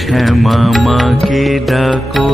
শ্যামা মাকে ডাকো।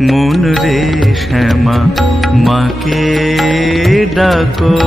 মন রে, শ্যামা, মাকে ডাকো।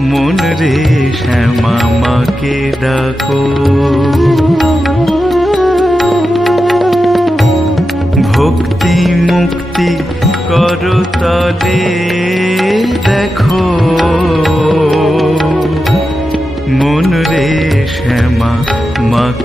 মন রে, শ্যামা, মাকে ডাকো। ভক্তি মুক্তি করতলে দেখো।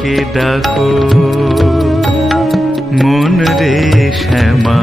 মাকে ডাকো। মন রে শ্যামা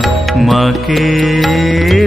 মাকে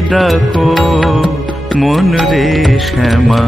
ডাকো। মন রে শ্যামা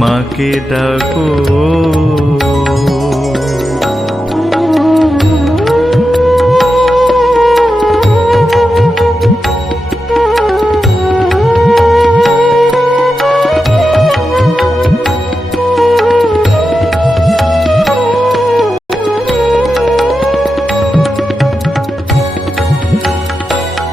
মাকে ডাকো।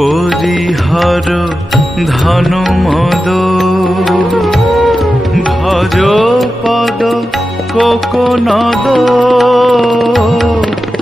পরিহর ধন মদ। ভজ পদ কোকনদ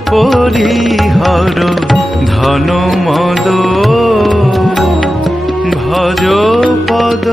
পরিহর ধন মদ। ভজ পদ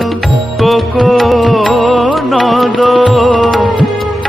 কোকনদ।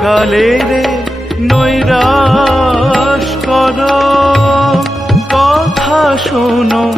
কালের নৈরাশ শোনো,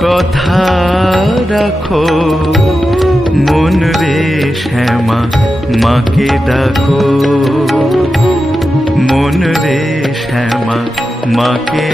কথা রাখো। মন রে শ্যামা, মাকে ডাকো। মন রে শ্যামা, মাকে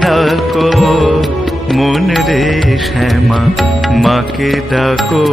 ডাকো। মন রে শ্যামা, মাকে ডাকো।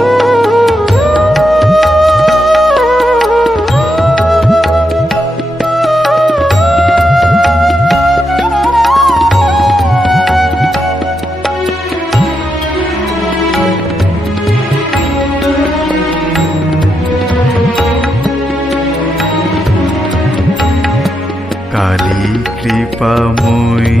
কৃপাময়ী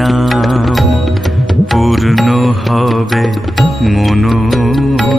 নাম পূর্ণ হবে মনস্কাম।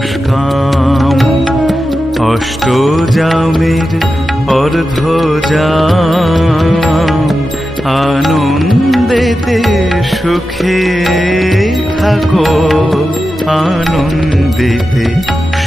অষ্টজামের অর্ধ জাম আনন্দেতে সুখে থাকো আনন্দেতে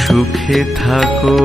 সুখে থাকো।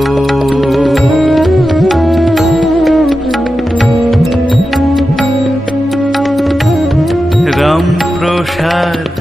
রামপ্রসাদ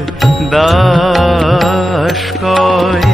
দাস কয়,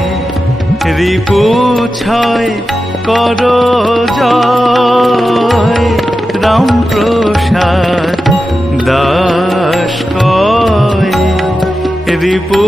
রিপু ছয় কর জয় রামপ্রসাদ দাস কয়, রিপু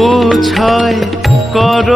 ছয় কর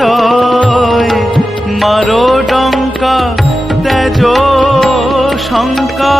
জয়, মারো ডঙ্কা, তেজ শঙ্কা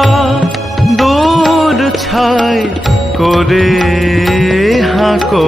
ছাই করে, হাকো,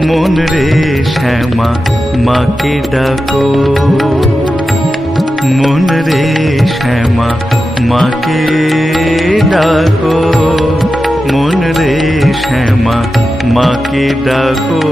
মন রে শ্যামা, মাকে ডাকো। মন রে শ্যামা, মাকে ডাকো। মন রে শ্যামা, মাকে ডাকো।